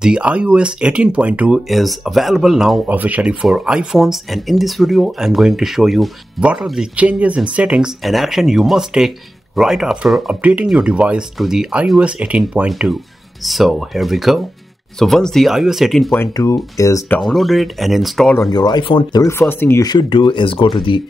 The iOS 18.2 is available now officially for iPhones and in this video I'm going to show you what are the changes in settings and action you must take right after updating your device to the iOS 18.2. So here we go. So once the iOS 18.2 is downloaded and installed on your iPhone, the very first thing you should do is go to the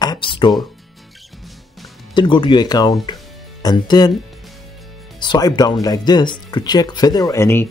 App Store, then go to your account and then swipe down like this to check whether any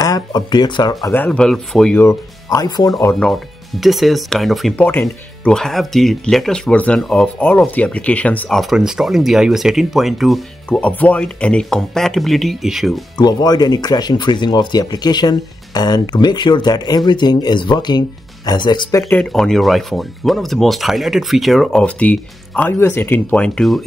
app updates are available for your iPhone or not. This is kind of important to have the latest version of all of the applications after installing the iOS 18.2 to avoid any compatibility issue, to avoid any crashing freezing of the application and to make sure that everything is working as expected on your iPhone. One of the most highlighted feature of the iOS 18.2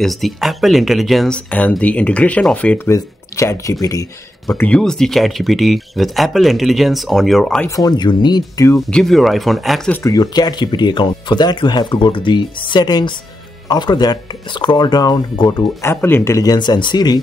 is the Apple Intelligence and the integration of it with ChatGPT. But to use the ChatGPT with Apple Intelligence on your iPhone, you need to give your iPhone access to your ChatGPT account. For that, you have to go to the settings. After that, scroll down, go to Apple Intelligence and Siri,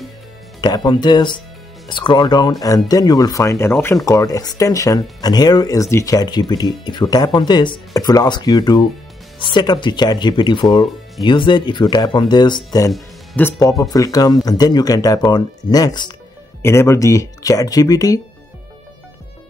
tap on this, scroll down and then you will find an option called extension and here is the ChatGPT. If you tap on this, it will ask you to set up the ChatGPT for usage. If you tap on this, then this pop-up will come and then you can tap on next enable the chat GPT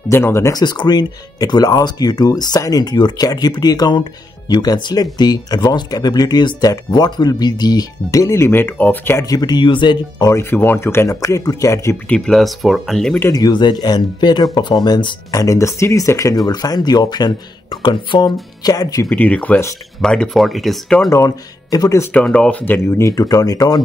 then on the next screen it will ask you to sign into your chat GPT account you can select the advanced capabilities that what will be the daily limit of ChatGPT usage or if you want you can upgrade to ChatGPT Plus for unlimited usage and better performance and in the Siri section you will find the option to confirm ChatGPT request. By default it is turned on. If it is turned off then you need to turn it on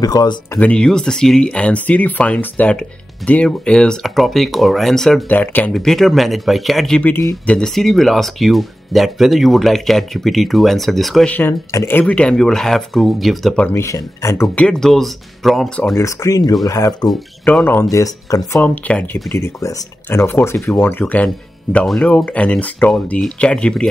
because when you use the Siri and Siri finds that there is a topic or answer that can be better managed by ChatGPT, then the Siri will ask you that whether you would like ChatGPT to answer this question and every time you will have to give the permission. And to get those prompts on your screen you will have to turn on this confirm ChatGPT request. And of course if you want you can download and install the ChatGPT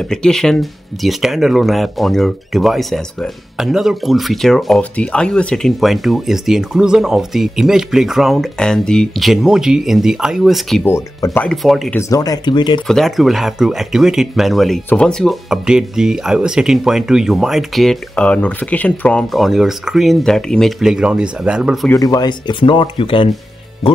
application, the standalone app on your device as well. Another cool feature of the iOS 18.2 is the inclusion of the image playground and the Genmoji in the iOS keyboard. But by default, it is not activated. For that, you will have to activate it manually. So once you update the iOS 18.2, you might get a notification prompt on your screen that image playground is available for your device. If not, you can go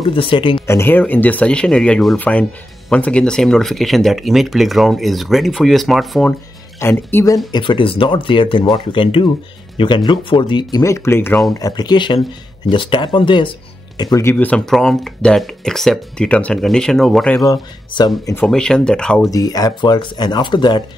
to the setting and here in the suggestion area, you will find once again the same notification that image playground is ready for your smartphone. And even if it is not there then what you can do you can look for the image playground application and just tap on this. It will give you some prompt that accept the terms and condition or whatever some information that how the app works. And after that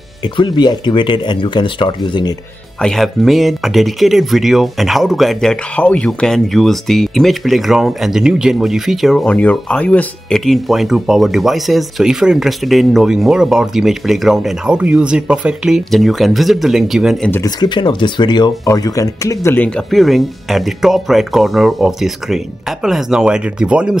it will be activated and you can start using it I have made a dedicated video and how to guide that how you can use the image playground and the new Genmoji feature on your iOS 18.2 powered devices. So if you're interested in knowing more about the image playground and how to use it perfectly, then you can visit the link given in the description of this video or you can click the link appearing at the top right corner of the screen. Apple has now added the volume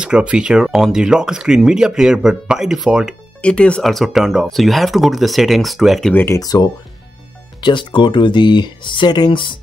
scrub feature on the lock screen media player but by default it is also turned off. So you have to go to the settings to activate it. So just go to the settings.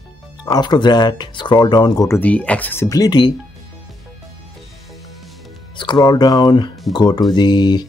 After that scroll down go to the accessibility. Scroll down go to the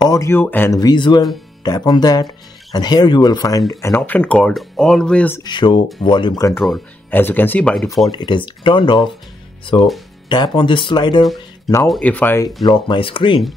audio and visual tap on that. And here you will find an option called always show volume control. As you can see by default it is turned off. So tap on this slider. Now if I lock my screen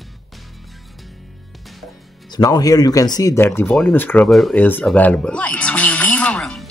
so now here you can see that the volume scrubber is available. Lights when you leave a room.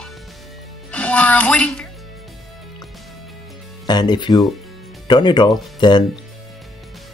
Or avoiding... And if you turn it off, then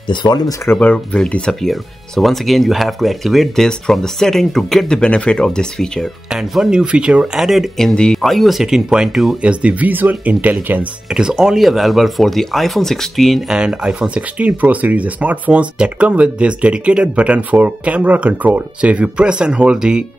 this volume scrubber will disappear. So once again you have to activate this from the setting to get the benefit of this feature. And one new feature added in the iOS 18.2 is the visual intelligence. It is only available for the iPhone 16 and iPhone 16 Pro series smartphones that come with this dedicated button for camera control. So if you press and hold the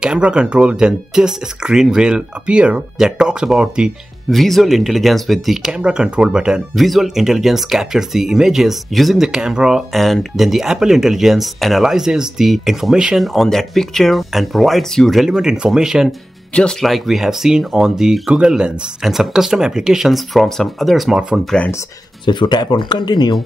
camera control then this screen will appear that talks about the visual intelligence with the camera control button. Visual intelligence captures the images using the camera and then the Apple Intelligence analyzes the information on that picture and provides you relevant information just like we have seen on the Google Lens and some custom applications from some other smartphone brands. So if you tap on continue,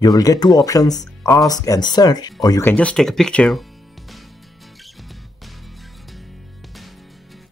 you will get two options, ask and search, or you can just take a picture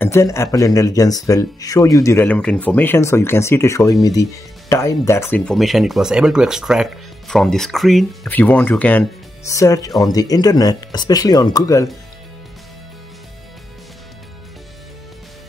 and then Apple Intelligence will show you the relevant information. So you can see it is showing me the time that's the information it was able to extract from the screen. If you want, you can search on the internet, especially on Google,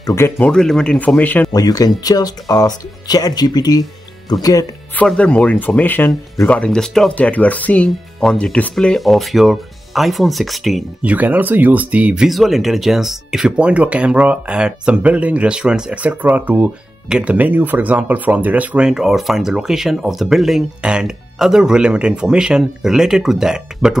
to get more relevant information, or you can just ask ChatGPT to get further more information regarding the stuff that you are seeing on the display of your iPhone 16. You can also use the visual intelligence if you point your camera at some building, restaurants, etc. to get the menu, for example, from the restaurant or find the location of the building and other relevant information related to that. But to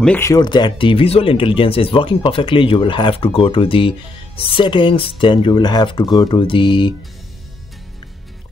make sure that the visual intelligence is working perfectly, you will have to go to the settings, then you will have to go to the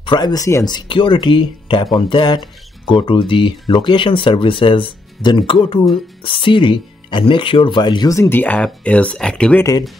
privacy and security, tap on that, go to the location services, then go to Siri and make sure while using the app is activated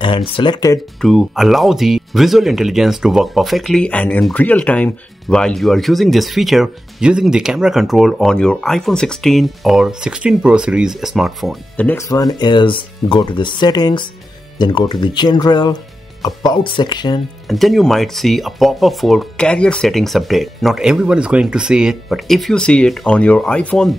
and selected to allow the visual intelligence to work perfectly and in real time while you are using this feature using the camera control on your iPhone 16 or 16 Pro series smartphone. The next one is go to the settings, then go to the general, about section and then you might see a pop-up for carrier settings update. Not everyone is going to see it but if you see it on your iPhone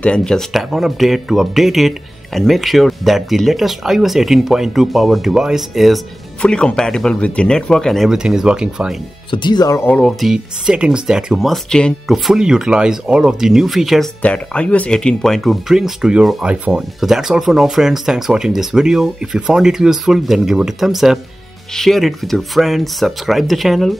then just tap on update to update it and make sure that the latest iOS 18.2 powered device is fully compatible with the network and everything is working fine. So these are all of the settings that you must change to fully utilize all of the new features that iOS 18.2 brings to your iPhone. So that's all for now friends. Thanks for watching this video. If you found it useful then give it a thumbs up share it with your friends, subscribe the channel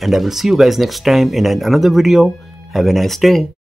and I will see you guys next time in another video. Have a nice day.